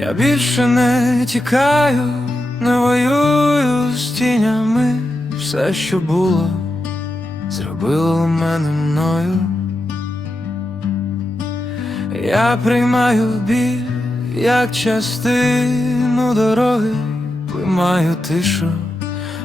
Я більше не тікаю, не воюю з тінями. Все, що було, зробило мене мною. Я приймаю біль як частину дороги, приймаю тишу,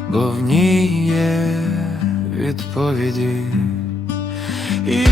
бо в ній є відповіді. І...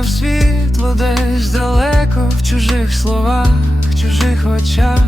шукав світло десь далеко в чужих словах, чужих очах,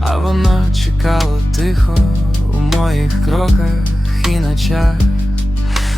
а воно чекало тихо у моїх кроках і ночах.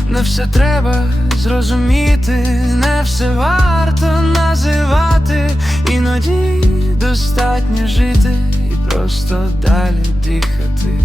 Не все треба зрозуміти, не все варто називати, іноді достатньо жити і просто далі дихати.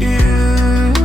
І...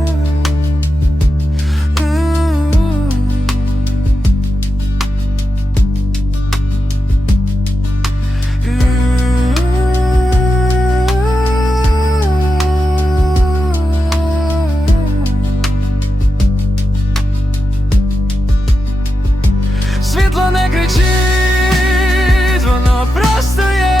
кричить, воно просто є.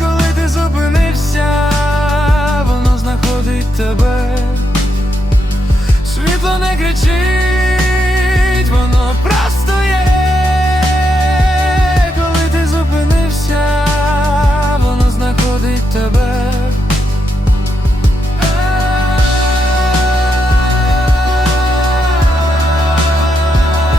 Коли ти зупинився, воно знаходить тебе. Світло не кричить,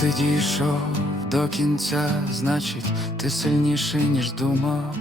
ти дійшов до кінця, значить ти сильніший, ніж думав.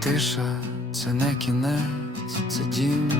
Тиша це не кінець, це дім.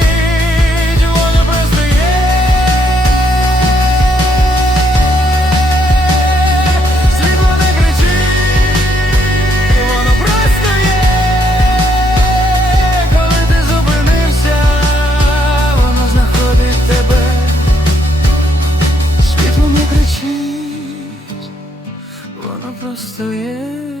Світло не кричить, воно просто є.